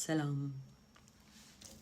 Selam.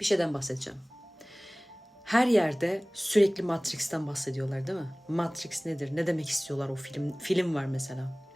Bir şeyden bahsedeceğim. Her yerde sürekli Matrix'ten bahsediyorlar değil mi? Matrix nedir? Ne demek istiyorlar o film? Film var mesela.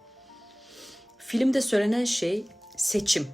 Filmde söylenen şey seçim.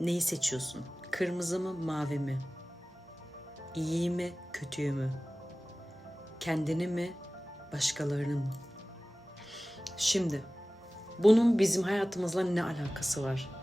Neyi seçiyorsun? Kırmızı mı, mavi mi? İyi mi, kötüyü mü? Kendini mi, başkalarını mı? Şimdi bunun bizim hayatımızla ne alakası var?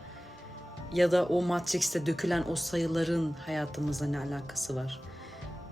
Ya da o Matrix'te dökülen o sayıların hayatımızla ne alakası var?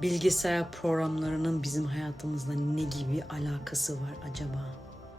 Bilgisayar programlarının bizim hayatımızla ne gibi alakası var acaba?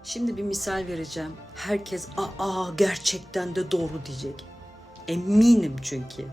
Şimdi bir misal vereceğim. Herkes aa gerçekten de doğru diyecek. Eminim çünkü.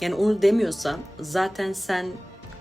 Yani onu demiyorsan zaten sen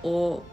o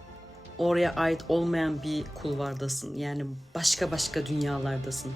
oraya ait olmayan bir kulvardasın. Yani başka başka dünyalardasın.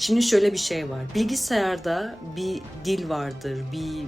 Şimdi şöyle bir şey var. Bilgisayarda bir dil vardır, bir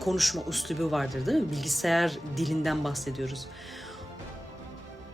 konuşma üslubu vardır değil mi? Bilgisayar dilinden bahsediyoruz.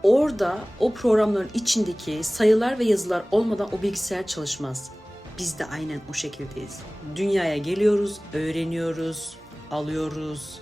Orada o programların içindeki sayılar ve yazılar olmadan o bilgisayar çalışmaz. Biz de aynen o şekildeyiz. Dünyaya geliyoruz, öğreniyoruz, alıyoruz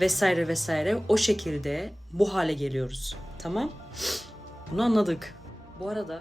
vesaire vesaire o şekilde bu hale geliyoruz. Tamam? Bunu anladık. Bu arada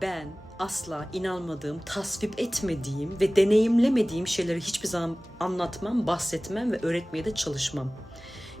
ben asla inanmadığım, tasvip etmediğim ve deneyimlemediğim şeyleri hiçbir zaman anlatmam, bahsetmem ve öğretmeye de çalışmam.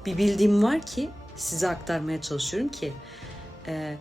Bir bildiğim var ki size aktarmaya çalışıyorum ki e,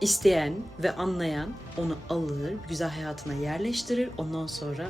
isteyen ve anlayan onu alır, güzel hayatına yerleştirir. Ondan sonra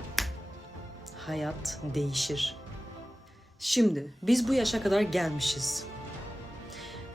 hayat değişir. Şimdi biz bu yaşa kadar gelmişiz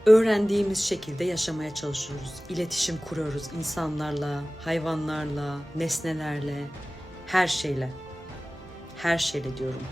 öğrendiğimiz şekilde yaşamaya çalışıyoruz. İletişim kuruyoruz insanlarla, hayvanlarla, nesnelerle, her şeyle. Her şeyle diyorum.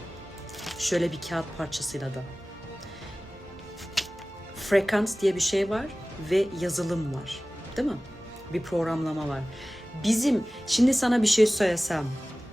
Şöyle bir kağıt parçasıyla da. Frekans diye bir şey var ve yazılım var. Değil mi? Bir programlama var. Bizim şimdi sana bir şey söylesem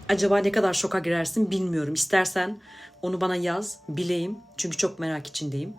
acaba ne kadar şoka girersin bilmiyorum. İstersen onu bana yaz, bileyim. Çünkü çok merak içindeyim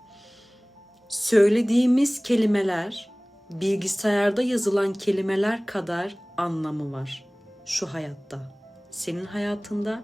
söylediğimiz kelimeler bilgisayarda yazılan kelimeler kadar anlamı var şu hayatta. Senin hayatında,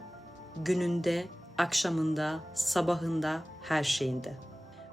gününde, akşamında, sabahında, her şeyinde.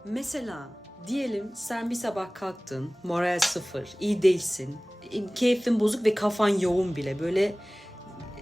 Mesela diyelim sen bir sabah kalktın, moral sıfır, iyi değilsin, keyfin bozuk ve kafan yoğun bile böyle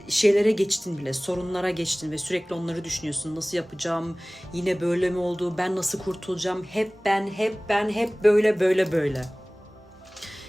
şeylere geçtin bile, sorunlara geçtin ve sürekli onları düşünüyorsun. Nasıl yapacağım? Yine böyle mi oldu? Ben nasıl kurtulacağım? Hep ben, hep ben, hep böyle böyle böyle.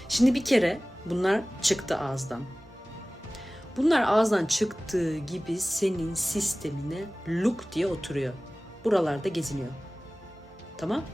Şimdi bir kere bunlar çıktı ağızdan. Bunlar ağızdan çıktığı gibi senin sistemine look diye oturuyor. Buralarda geziniyor. Tamam?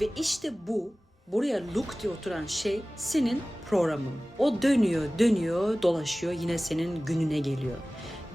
Ve işte bu buraya look diye oturan şey senin programın. O dönüyor, dönüyor, dolaşıyor yine senin gününe geliyor.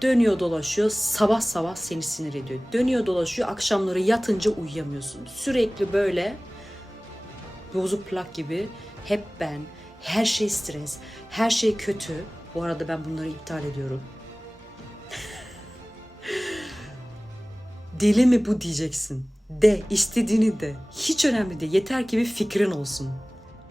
Dönüyor dolaşıyor sabah sabah seni sinir ediyor. Dönüyor dolaşıyor akşamları yatınca uyuyamıyorsun. Sürekli böyle bozuk plak gibi hep ben, her şey stres, her şey kötü. Bu arada ben bunları iptal ediyorum. Deli mi bu diyeceksin. De, istediğini de. Hiç önemli değil. Yeter ki bir fikrin olsun.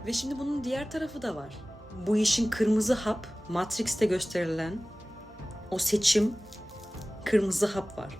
Ve şimdi bunun diğer tarafı da var. Bu işin kırmızı hap, Matrix'te gösterilen o seçim kırmızı hap var.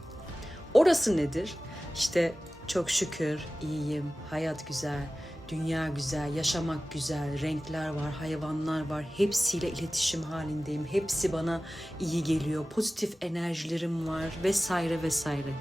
Orası nedir? İşte çok şükür iyiyim, hayat güzel, dünya güzel, yaşamak güzel, renkler var, hayvanlar var. Hepsiyle iletişim halindeyim. Hepsi bana iyi geliyor. Pozitif enerjilerim var vesaire vesaire.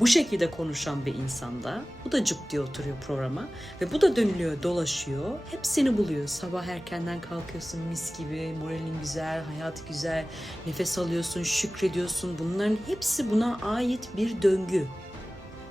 Bu şekilde konuşan bir insanda bu da cıp diye oturuyor programa ve bu da dönülüyor dolaşıyor hepsini buluyor. Sabah erkenden kalkıyorsun mis gibi moralin güzel hayat güzel nefes alıyorsun şükrediyorsun bunların hepsi buna ait bir döngü.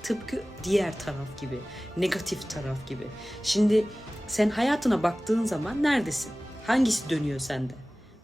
Tıpkı diğer taraf gibi negatif taraf gibi. Şimdi sen hayatına baktığın zaman neredesin? Hangisi dönüyor sende?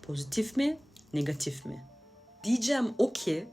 Pozitif mi negatif mi? Diyeceğim o ki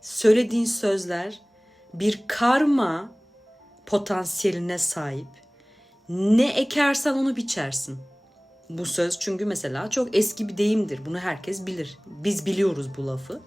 söylediğin sözler bir karma potansiyeline sahip. Ne ekersen onu biçersin. Bu söz çünkü mesela çok eski bir deyimdir. Bunu herkes bilir. Biz biliyoruz bu lafı.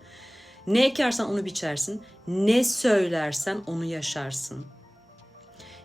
Ne ekersen onu biçersin. Ne söylersen onu yaşarsın.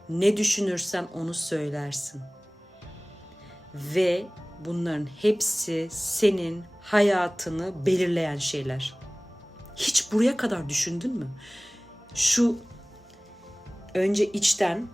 Ne düşünürsen onu söylersin. Ve bunların hepsi senin hayatını belirleyen şeyler. Hiç buraya kadar düşündün mü? Şu önce içten,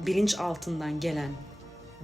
bilinç altından gelen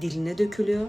diline dökülüyor.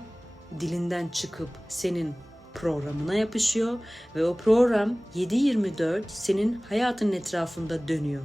Dilinden çıkıp senin programına yapışıyor ve o program 7-24 senin hayatın etrafında dönüyor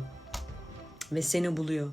ve seni buluyor.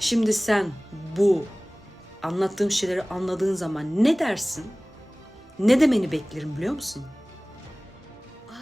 Şimdi sen bu anlattığım şeyleri anladığın zaman ne dersin? Ne demeni beklerim biliyor musun? Aa,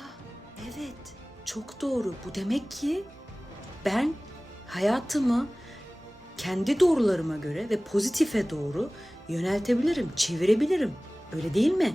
evet, çok doğru. Bu demek ki ben hayatımı kendi doğrularıma göre ve pozitife doğru yöneltebilirim, çevirebilirim. Öyle değil mi?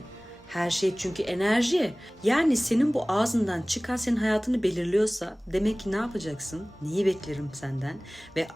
Her şey çünkü enerji. Yani senin bu ağzından çıkan senin hayatını belirliyorsa demek ki ne yapacaksın? Neyi beklerim senden? Ve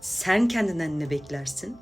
sen kendinden ne beklersin?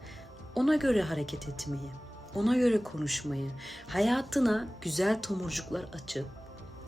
Ona göre hareket etmeyi, ona göre konuşmayı, hayatına güzel tomurcuklar açıp,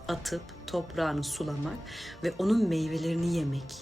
atıp toprağını sulamak ve onun meyvelerini yemek.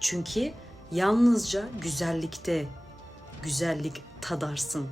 Çünkü yalnızca güzellikte güzellik tadarsın.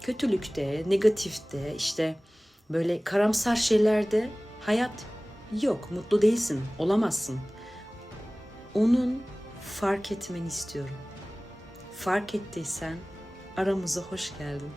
Kötülükte, negatifte, işte böyle karamsar şeylerde hayat yok, mutlu değilsin, olamazsın. Onun fark etmeni istiyorum. Fark ettiysen aramıza hoş geldin.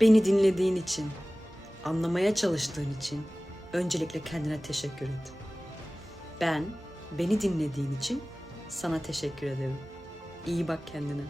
Beni dinlediğin için, anlamaya çalıştığın için öncelikle kendine teşekkür et. Ben beni dinlediğin için sana teşekkür ederim. İyi bak kendine.